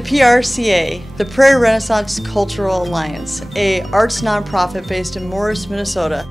The PRCA, the Prairie Renaissance Cultural Alliance, a arts nonprofit based in Morris, Minnesota.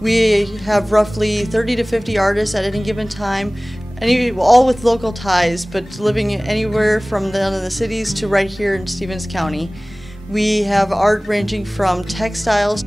We have roughly 30 to 50 artists at any given time, any, all with local ties, but living anywhere from down in the cities to right here in Stevens County. We have art ranging from textiles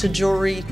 to jewelry,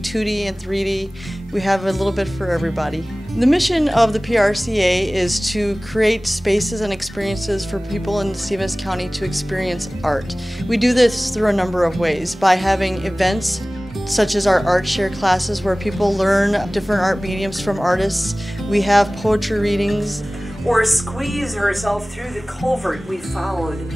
2D and 3D. We have a little bit for everybody. The mission of the PRCA is to create spaces and experiences for people in Stevens County to experience art. We do this through a number of ways by having events such as our art share classes where people learn different art mediums from artists. We have poetry readings. Or squeeze herself through the culvert we followed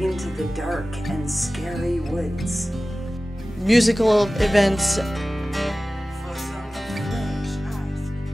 into the dark and scary woods. Musical events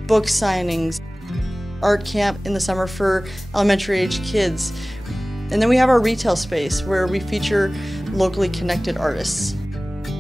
book signings, art camp in the summer for elementary age kids. And then we have our retail space where we feature locally connected artists.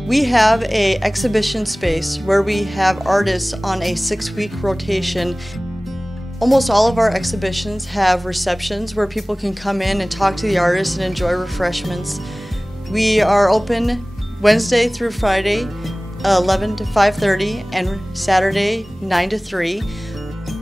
We have a exhibition space where we have artists on a six-week rotation. Almost all of our exhibitions have receptions where people can come in and talk to the artists and enjoy refreshments. We are open Wednesday through Friday Uh, 11 to 5.30 and Saturday 9 to 3.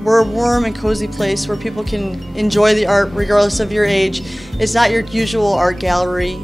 We're a warm and cozy place where people can enjoy the art regardless of your age. It's not your usual art gallery.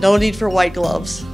No need for white gloves.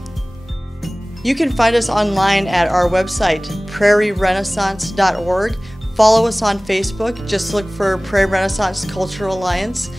You can find us online at our website, prairierenaissance.org. Follow us on Facebook, just look for Prairie Renaissance Cultural Alliance.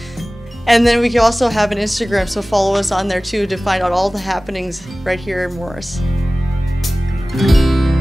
And then we can also have an Instagram, so follow us on there too to find out all the happenings right here in Morris. Música